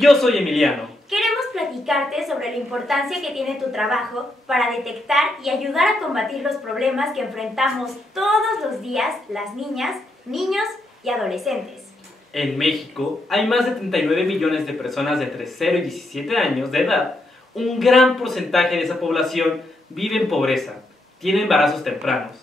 soy Emiliano. Queremos platicarte sobre la importancia que tiene tu trabajo para detectar y ayudar a combatir los problemas que enfrentamos todos los días las niñas, niños y adolescentes. En México hay más de 39 millones de personas de entre 0 y 17 años de edad. Un gran porcentaje de esa población vive en pobreza, tiene embarazos tempranos,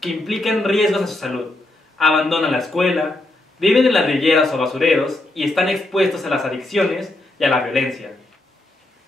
que implican riesgos a su salud, abandonan la escuela, viven en las rilleras o basureros y están expuestos a las adicciones y a la violencia.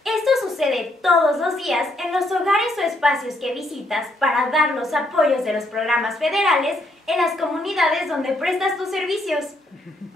Esto sucede todos los días en los hogares o espacios que visitas para dar los apoyos de los programas federales en las comunidades donde prestas tus servicios.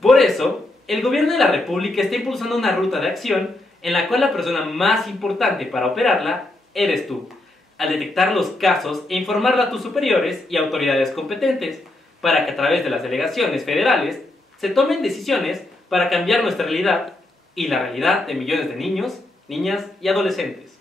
Por eso, el gobierno de la República está impulsando una ruta de acción en la cual la persona más importante para operarla eres tú, al detectar los casos e informarla a tus superiores y autoridades competentes, para que a través de las delegaciones federales se tomen decisiones para cambiar nuestra realidad y la realidad de millones de niños, niñas y adolescentes.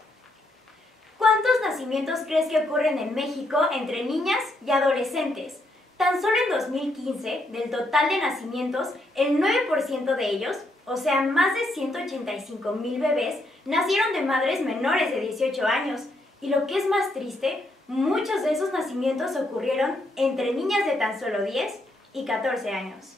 ¿Cuántos nacimientos crees que ocurren en México entre niñas y adolescentes? Tan solo en 2015, del total de nacimientos, el 9% de ellos, o sea, más de 185 mil bebés, nacieron de madres menores de 18 años. Y lo que es más triste, muchos de esos nacimientos ocurrieron entre niñas de tan solo 10 y 14 años.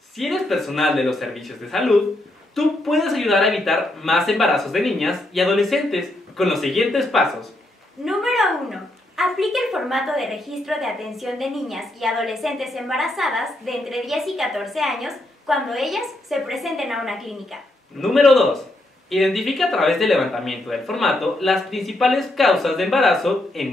Si eres personal de los servicios de salud, tú puedes ayudar a evitar más embarazos de niñas y adolescentes con los siguientes pasos. Número 1. Aplique el formato de registro de atención de niñas y adolescentes embarazadas de entre 10 y 14 años cuando ellas se presenten a una clínica. Número 2. Identifica a través del levantamiento del formato las principales causas de embarazo en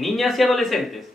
niñas y adolescentes.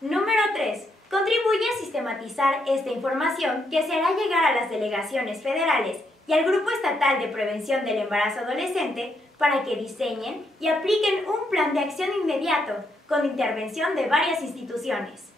Número 3. Contribuye a sistematizar esta información que se hará llegar a las delegaciones federales y al Grupo Estatal de Prevención del Embarazo Adolescente para que diseñen y apliquen un plan de acción inmediato con intervención de varias instituciones.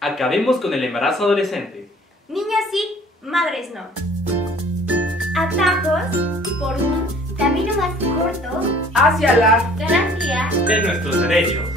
Acabemos con el embarazo adolescente. Niñas sí, madres no. Atajos por un más corto hacia la garantía De nuestros derechos.